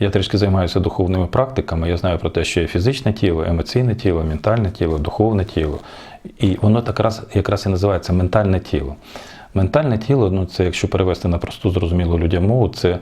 Я трішки займаюся духовними практиками. Я знаю про те, що є фізичне тіло, емоційне тіло, ментальне тіло, духовне тіло. І воно так раз, якраз і називається ментальне тіло. Ментальне тіло, ну це якщо перевести на просту зрозумілу людям мову, це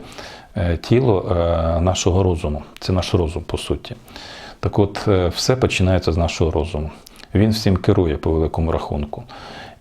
е, тіло е, нашого розуму. Це наш розум, по суті. Так от, е, все починається з нашого розуму. Він всім керує по великому рахунку.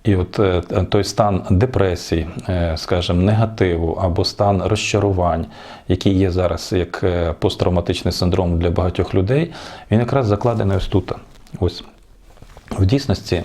І от е, той стан депресії, е, скажімо, негативу або стан розчарувань, який є зараз як е, посттравматичний синдром для багатьох людей, він якраз закладений ось тут. Ось в дійсності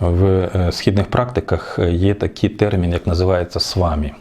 в східних практиках є такий термін, як називається свамі.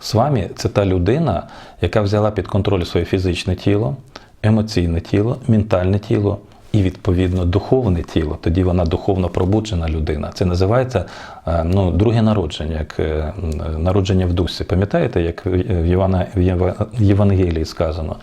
Свамі це та людина, яка взяла під контроль своє фізичне тіло, емоційне тіло, ментальне тіло і, відповідно, духовне тіло. Тоді вона духовно пробуджена людина. Це називається е, ну, друге народження, як е, народження в дусі. Пам'ятаєте, як в Євана- в Євангелії сказано?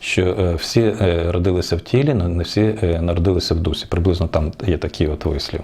Що е, всі е, родилися в тілі, але не всі е, народилися в дусі. Приблизно там є такий от вислів.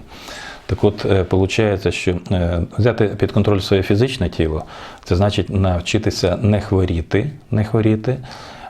Так от, виходить, що е, взяти під контроль своє фізичне тіло, це значить навчитися не хворіти, не хворіти, е,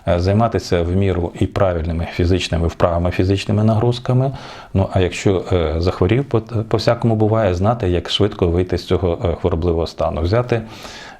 займатися в міру і правильними фізичними вправами, фізичними нагрузками. Ну а якщо е, захворів, по, всякому буває, знати, як швидко вийти з цього е, хворобливого стану. Взяти е,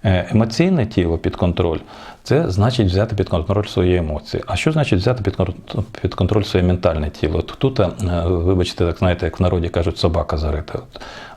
емоційне тіло під контроль, це значить взяти під контроль свої емоції. А що значить взяти під кон- під контроль своє ментальне тіло? Тут, е, вибачте, так знаєте, як в народі кажуть, собака зарита.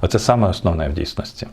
Оце саме основне в дійсності.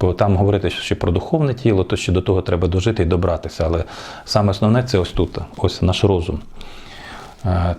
Бо там говорити ще про духовне тіло, то ще до того треба дожити і добратися. Але саме основне це ось тут, ось наш розум.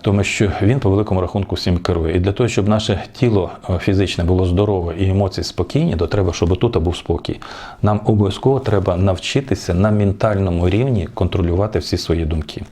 Тому що він по великому рахунку всім керує. І для того, щоб наше тіло е, фізичне було здорове і емоції спокійні, то треба, щоб тут був спокій. Нам обов'язково треба навчитися на ментальному рівні контролювати всі свої думки.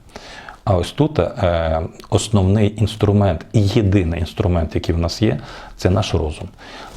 А ось тут е, основний інструмент і єдиний інструмент, який в нас є, це наш розум.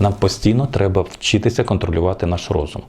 Нам постійно треба вчитися контролювати наш розум.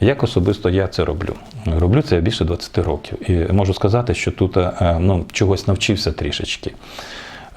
Як особисто я це роблю? Роблю це більше 20 років. І можу сказати, що тут е, ну, чогось навчився трішечки.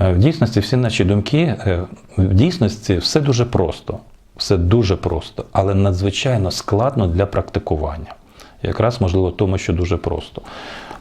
Е, В дійсності всі наші думки, е, в дійсності все дуже просто. Все дуже просто, але надзвичайно складно для практикування. Якраз можливо тому, що дуже просто.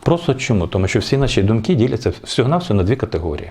Просто чому? Тому що всі наші думки діляться всього-навсього на дві категорії.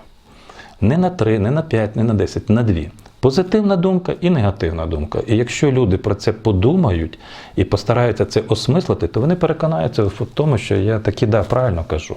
Не на три, не на п'ять, не на десять, на дві. Позитивна думка і негативна думка. І якщо люди про це подумають і постараються це осмислити, то вони переконаються в тому, що я таки да, правильно кажу.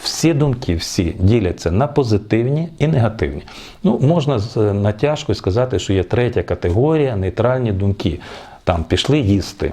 Всі думки, всі діляться на позитивні і негативні. Ну, можна з е, натяжкою сказати, що є третя категорія нейтральні думки. Там пішли їсти.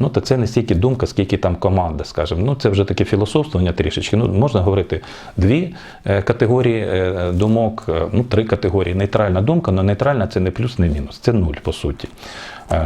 Ну, то це не стільки думка, скільки там команда, скажімо. Ну, це вже таке філософствування трішечки. Ну, можна говорити дві е, категорії е, думок, е, ну, три категорії. Нейтральна думка, але нейтральна це не плюс, не мінус, це нуль, по суті.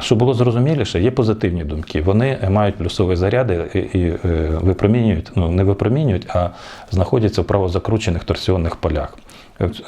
Щоб було зрозуміліше, є позитивні думки. Вони мають плюсові заряди і, випромінюють, ну не випромінюють, а знаходяться в правозакручених торсіонних полях.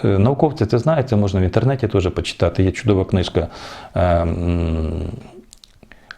Науковці це знають, це можна в інтернеті теж почитати. Є чудова книжка.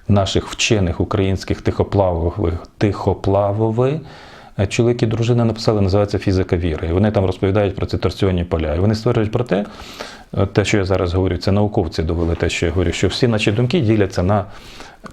Е, наших вчених українських тихоплавових тихоплавови. е, Чоловік і дружина написали, називається Фізика віри. І вони там розповідають про ці торсіонні поля. І вони стверджують про те, е, те, що я зараз говорю, це науковці довели те, що я говорю, що всі наші думки діляться на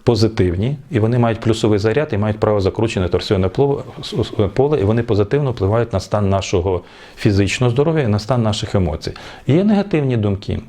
позитивні, і вони мають плюсовий заряд і мають право закручене торсіонне с- поле, і вони позитивно впливають на стан нашого фізичного здоров'я і на стан наших емоцій. І є негативні думки.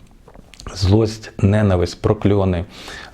Злость, ненависть, прокльони,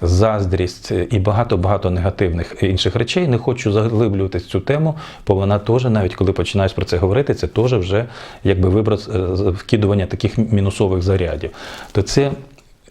заздрість і багато-багато негативних інших речей. Не хочу заглиблюватись цю тему, бо вона теж, навіть коли починаєш про це говорити, це теж вже якби виброс е, вкидування таких мінусових зарядів. То це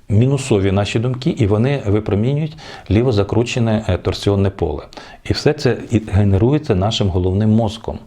мінусові наші думки, і вони випромінюють ліво закручене е, торсіонне поле. І все це генерується нашим головним мозком.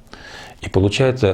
І виходить,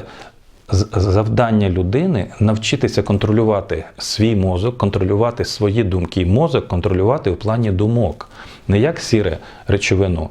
завдання людини навчитися контролювати свій мозок, контролювати свої думки. Мозок контролювати в плані думок. Не як сіре речовину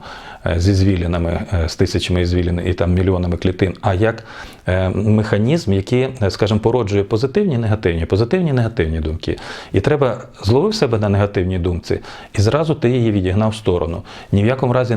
зі звілінами, е, з тисячами звілін і там мільйонами клітин, а як е, механізм, який, е, скажімо, породжує позитивні і негативні, позитивні і негативні думки. І треба зловив себе на негативній думці, і зразу ти її відігнав в сторону. Ні в якому разі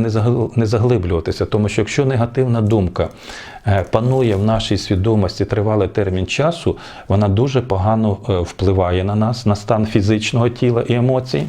не заглиблюватися, тому що якщо негативна думка е, панує в нашій свідомості тривалий термін часу, вона дуже погано е, впливає на нас, на стан фізичного тіла і емоцій.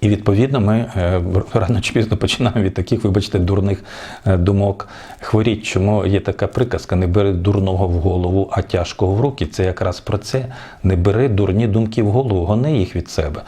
І відповідно ми е, рано чи пізно починаємо від таких, вибачте, дурних е, думок хворіть. Чому є така приказка: не бери дурного в голову, а тяжкого в руки. Це якраз про це. Не бери дурні думки в голову, гони їх від себе.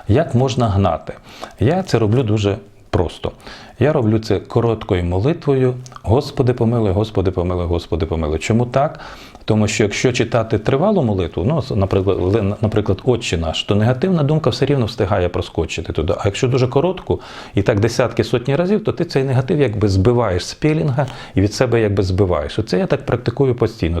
Як можна гнати? Я це роблю дуже просто. Я роблю це короткою молитвою. Господи помилуй, Господи помилуй, Господи помилуй. Чому так? Тому що якщо читати тривалу молитву, ну, наприклад, наприклад, Отче наш, то негативна думка все рівно встигає проскочити туди. А якщо дуже коротку, і так десятки сотні разів, то ти цей негатив якби збиваєш з пілінга і від себе якби збиваєш. Оце я так практикую постійно.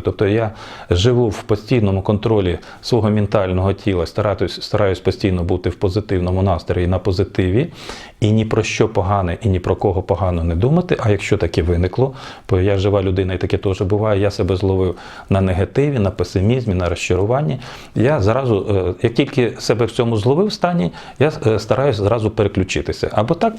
Тобто я живу в постійному контролі свого ментального тіла, стараюсь, стараюсь постійно бути в позитивному настрої на позитиві, і ні про що погане, і ні про кого погано не думати. А якщо таке виникло, бо я жива людина, і таке теж буває, я себе зловив на негативі, на песимізмі, на розчаруванні. Я зразу, е, як тільки себе в цьому зловив стані, я е, стараюся зразу переключитися. Або так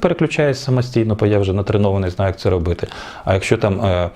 переключаюся самостійно, бо я вже натренований, знаю, як це робити. А якщо там е,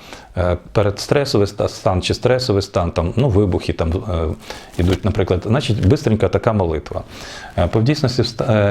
передстресовий стан чи стресовий стан, там, ну, вибухи там ідуть, наприклад, значить, бистренька така молитва. По дійсності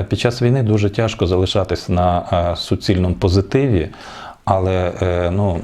під час війни дуже тяжко залишатись на суцільному позитиві, але ну,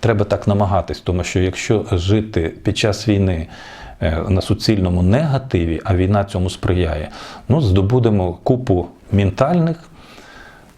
треба так намагатись, тому що якщо жити під час війни е, на суцільному негативі, а війна цьому сприяє, ну, здобудемо купу ментальних,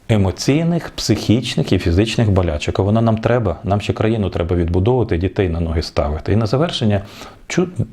емоційних, психічних і фізичних болячок. А воно нам треба, нам ще країну треба відбудовувати, дітей на ноги ставити. І на завершення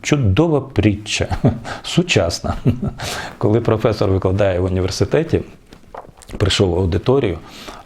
чудова притча, сучасна. Коли професор викладає в університеті, прийшов в аудиторію,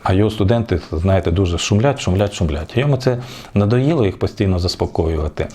а його студенти, знаєте, дуже шумлять, шумлять, шумлять. Йому це надоїло їх постійно заспокоювати.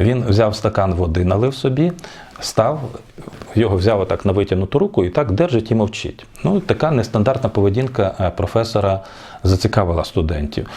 Він взяв стакан води, налив собі, став, його взяв отак на витягнуту руку і так держить і мовчить. Ну, така нестандартна поведінка е, професора зацікавила студентів.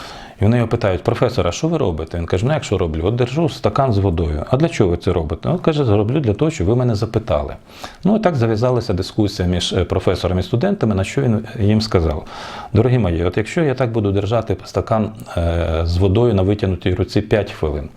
І вони його питають, професор, а що ви робите? Він каже, ну як що роблю? От держу стакан з водою. А для чого ви це робите? От каже, роблю для того, щоб ви мене запитали. Ну і так зав'язалася дискусія між е, професором і студентами, на що він їм сказав: Дорогі мої, от якщо я так буду держати стакан е, з водою на витягнутій руці 5 хвилин,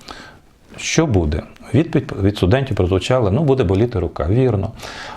що буде? Відповідь від студентів прозвучала: ну буде боліти рука, вірно.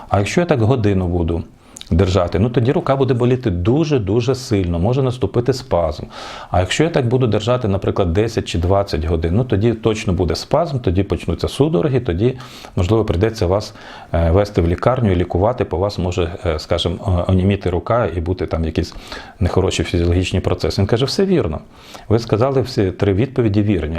А якщо я так годину буду держати, ну тоді рука буде боліти дуже-дуже сильно, може наступити спазм. А якщо я так буду держати, наприклад, 10 чи 20 годин, ну тоді точно буде спазм, тоді почнуться судороги, тоді, можливо, прийдеться вас е, вести в лікарню і лікувати, по вас може, е, скажімо, оніміти рука і бути там якісь нехороші фізіологічні процеси. Він каже, все вірно. Ви сказали всі три відповіді вірні,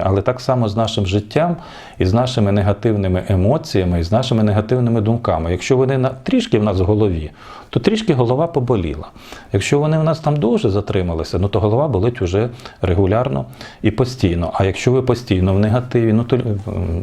але так само з нашим життям і з нашими негативними емоціями, і з нашими негативними думками. Якщо вони трішки в нас в голові, то трішки голова поболіла. Якщо вони в нас там дуже затрималися, ну то голова болить уже регулярно і постійно. А якщо ви постійно в негативі, ну то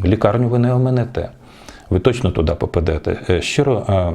лікарню ви не оминете. Ви точно туди попадете. Е, Щиро е,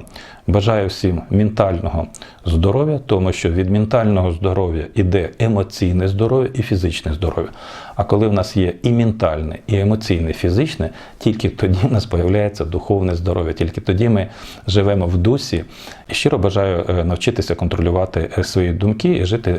бажаю всім ментального здоров'я, тому що від ментального здоров'я іде емоційне здоров'я і фізичне здоров'я. А коли в нас є і ментальне, і емоційне, і фізичне, тільки тоді в нас з'являється духовне здоров'я, тільки тоді ми живемо в дусі. І щиро бажаю е, навчитися контролювати свої думки і жити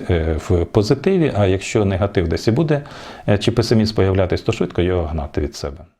в позитиві. А якщо негатив десь і буде, чи песимізм появлятись, то швидко його гнати від себе.